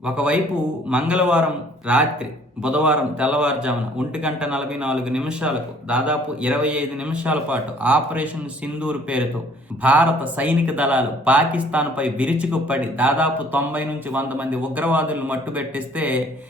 ఒకవైపు మంగళవారం రాత్రి బుధవారం తెల్లవారుజామున ఒంటి గంట నలభై నాలుగు నిమిషాలకు దాదాపు ఇరవై ఐదు నిమిషాల పాటు ఆపరేషన్ సింధూర్ పేరుతో భారత సైనిక దళాలు పాకిస్తాన్పై విరుచుకుపడి దాదాపు తొంభై నుంచి వంద మంది ఉగ్రవాదులను మట్టుబెట్టిస్తే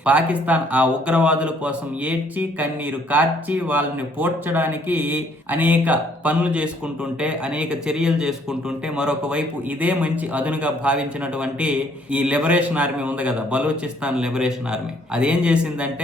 పాకిస్తాన్ ఆ ఉగ్రవాదుల కోసం ఏడ్చి కన్నీరు కార్చి వాళ్ళని పోడ్చడానికి అనేక పనులు చేసుకుంటుంటే అనేక చర్యలు చేసుకుంటుంటే మరొక వైపు ఇదే మంచి అదునుగా భావించినటువంటి ఈ లిబరేషన్ ఆర్మీ ఉంది కదా బలూచిస్తాన్ లిబరేషన్ ఆర్మీ. అదేం చేసిందంటే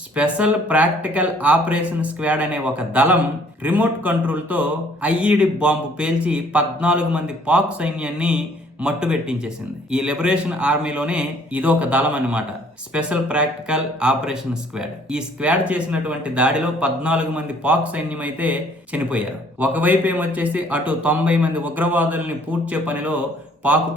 స్పెషల్ ప్రాక్టికల్ ఆపరేషన్ స్క్వాడ్ అనే ఒక దళం రిమోట్ కంట్రోల్తో ఐఈడి బాంబు పేల్చి పద్నాలుగు మంది పాక్ సైన్యాన్ని మట్టు పెట్టించేసింది ఈ లిబరేషన్ ఆర్మీలోనే ఇదొక దళం అన్నమాట. Special practical operation squad. ఈ స్క్వాడ్ చేసినటువంటి దాడిలో పద్నాలుగు మంది పాక్ సైన్యం అయితే చనిపోయారు. ఒకవైపు ఏమొచ్చేసి అటు తొంభై మంది ఉగ్రవాదుల్ని పూడ్చే పనిలో పాక్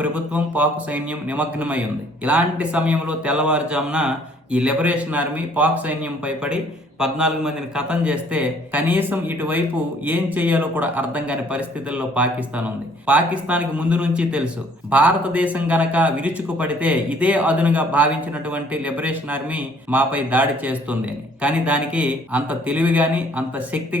ప్రభుత్వం పాక్ సైన్యం నిమగ్నమై ఉంది. ఇలాంటి సమయంలో తెల్లవారుజామున ఈ లిబరేషన్ ఆర్మీ పాక్ సైన్యంపై పడి పద్నాలుగు మందిని కథం చేస్తే కనీసం ఇటువైపు ఏం చేయాలో కూడా అర్థం కాని పరిస్థితుల్లో పాకిస్తాన్ ఉంది. పాకిస్తాన్కి ముందు నుంచి తెలుసు. భారతదేశం గనక విరుచుకు పడితే ఇదే అదునుగా భావించినటువంటి లిబరేషన్ ఆర్మీ మాపై దాడి చేస్తుంది అని. కానీ దానికి అంత తెలివి గాని అంత శక్తి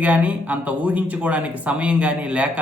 గాని అంత ఊహించుకోవడానికి సమయం గాని లేక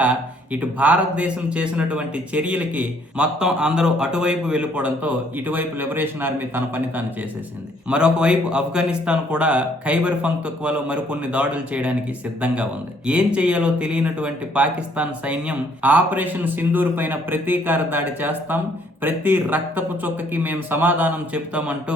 ఇటు భారతదేశం చేసినటువంటి చర్యలకి మొత్తం అందరూ అటువైపు వెళ్ళిపోవడంతో ఇటువైపు లిబరేషన్ ఆర్మీ తన పని తాను చేసేసింది. మరొక వైపు ఆఫ్ఘనిస్తాన్ కూడా ఖైబర్ పంక్తుక్వలో మరికొన్ని దాడులు చేయడానికి సిద్ధంగా ఉంది. ఏం చేయాలో తెలియనటువంటి పాకిస్తాన్ సైన్యం ఆపరేషన్ సింధూర్ పైన ప్రతీకార దాడి చేస్తాం ప్రతి రక్తపు చుక్కకి మేము సమాధానం చెప్తామంటూ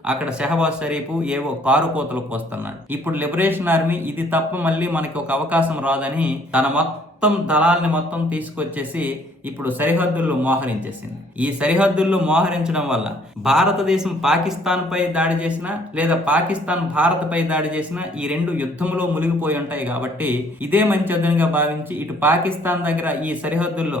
అక్కడ షహబాజ్ షరీఫ్ ఏవో కారు కోతలు వస్తున్నాడు ఇప్పుడు లిబరేషన్ ఆర్మీ ఇది తప్ప మళ్ళీ మనకి ఒక అవకాశం రాదని తన మొత్తం మొత్తం దళాల్ని మొత్తం తీసుకొచ్చేసి ఇప్పుడు సరిహద్దుల్లో మోహరించేసింది. ఈ సరిహద్దుల్లో మోహరించడం వల్ల భారతదేశం పాకిస్తాన్ పై దాడి చేసినా లేదా పాకిస్తాన్ భారత్ పై దాడి చేసినా ఈ రెండు యుద్ధంలో మునిగిపోయి ఉంటాయి కాబట్టి ఇదే మంచి అదునుగా భావించి ఇటు పాకిస్తాన్ దగ్గర ఈ సరిహద్దుల్లో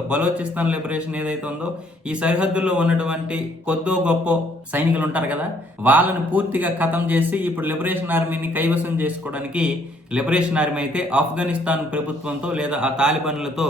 బలోచిస్తాన్ లిబరేషన్ ఏదైతే ఉందో ఈ సరిహద్దుల్లో ఉన్నటువంటి కొద్దో గొప్ప సైనికులు ఉంటారు కదా వాళ్ళని పూర్తిగా ఖతం చేసి ఇప్పుడు లిబరేషన్ ఆర్మీని కైవసం చేసుకోవడానికి లిబరేషన్ ఆర్మీ అయితే ఆఫ్ఘనిస్తాన్ ప్రభుత్వంతో లేదా ఆ తాలిబాన్లతో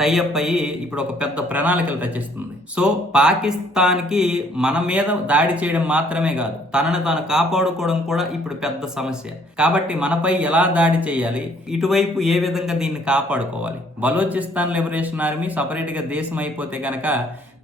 టైఅప్ అయ్యి ఇప్పుడు ఒక పెద్ద ప్రణాళికలు రచిస్తుంది. సో పాకిస్తాన్కి మన మీద దాడి చేయడం మాత్రమే కాదు తనను తాను కాపాడుకోవడం కూడా ఇప్పుడు పెద్ద సమస్య. కాబట్టి మనపై ఎలా దాడి చేయాలి ఇటువైపు ఏ విధంగా దీన్ని కాపాడుకోవాలి? బలోచిస్తాన్ లిబరేషన్ ఆర్మీ సపరేట్గా దేశం అయిపోతే కనుక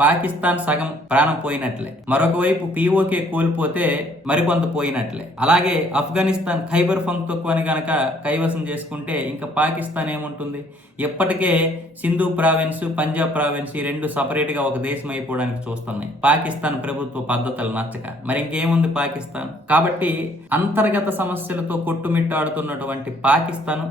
పాకిస్తాన్ సగం ప్రాణం పోయినట్లే. మరొక వైపు పీఓకే కోల్పోతే మరికొంత పోయినట్లే. అలాగే ఆఫ్ఘనిస్తాన్ ఖైబర్ పంక్తుక్వాని గనక కైవసం చేసుకుంటే ఇంకా పాకిస్తాన్ ఏముంటుంది? ఇప్పటికే సింధు ప్రావిన్స్ పంజాబ్ ప్రావిన్స్ ఈ రెండు సపరేట్గా ఒక దేశం అయిపోవడానికి చూస్తున్నాయి. పాకిస్తాన్ ప్రభుత్వ పద్ధతులు నచ్చక. మరి ఇంకేముంది పాకిస్తాన్? కాబట్టి అంతర్గత సమస్యలతో కొట్టుమిట్టాడుతున్నటువంటి పాకిస్తాన్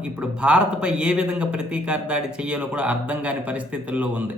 ఇప్పుడు భారత్పై ఏ విధంగా ప్రతీకార దాడి చేయాలో కూడా అర్థం కాని పరిస్థితుల్లో ఉంది.